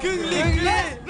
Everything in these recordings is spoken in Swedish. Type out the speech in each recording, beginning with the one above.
끌리 끌리.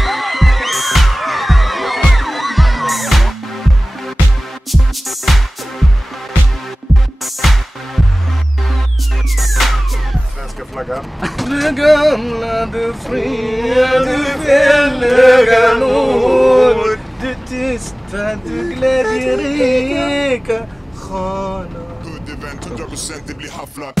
Flaggan. Du gamla, du fria, du väldiga nord. Du tysta, du glädjerika stjärna. Good event, 100% det blir hafflat.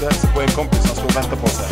Ska hälsa på en kompis som står och väntar på oss här?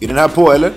Är den här på eller?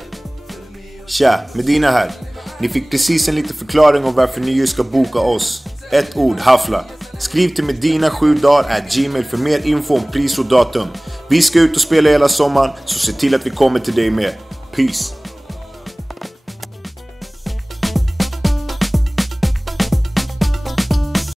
Tja, Medina här. Ni fick precis en liten förklaring om varför ni just ska boka oss. Ett ord, haffla. Skriv till medina7dagar gmail för mer info om pris och datum. Vi ska ut och spela hela sommaren, så se till att vi kommer till dig med. Peace!